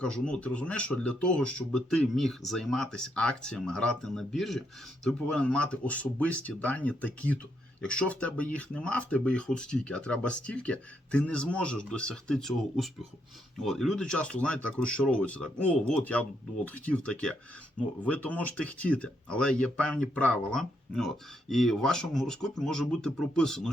Кажу, ну ти розумієш, що для того, щоб ти міг займатися акціями, грати на біржі, ти повинен мати особисті дані такі-то. Якщо в тебе їх нема, в тебе їх от стільки, а треба стільки, ти не зможеш досягти цього успіху. От. І люди часто, знаєте, так розчаровуються. Так, о, от я от, хотів таке. Ну, ви то можете хотіти, але є певні правила. От. І в вашому гороскопі може бути прописано,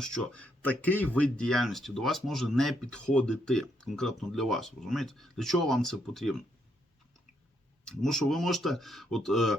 що такий вид діяльності до вас може не підходити конкретно для вас. Розумієте? Для чого вам це потрібно? Тому що ви можете, от е,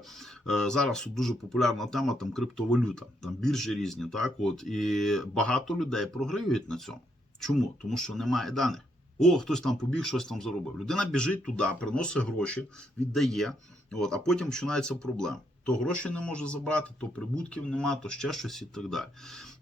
е, зараз от дуже популярна тема там криптовалюта, там біржі різні, так от і багато людей програють на цьому. Чому? Тому що немає даних. О, хтось там побіг, щось там заробив. Людина біжить туди, приносить гроші, віддає, от, а потім починається проблема. То гроші не може забрати, то прибутків нема, то ще щось і так далі.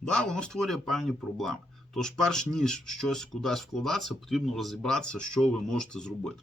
Да, воно створює певні проблеми. Тож, перш ніж щось кудись вкладатися, потрібно розібратися, що ви можете зробити.